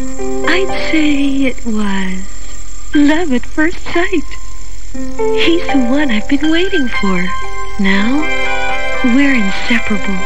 I'd say it was love at first sight. He's the one I've been waiting for. Now, we're inseparable.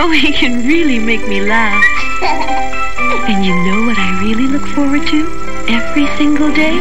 Oh, he can really make me laugh. And you know what I really look forward to every single day?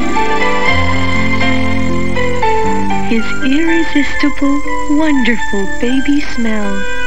His irresistible, wonderful baby smell.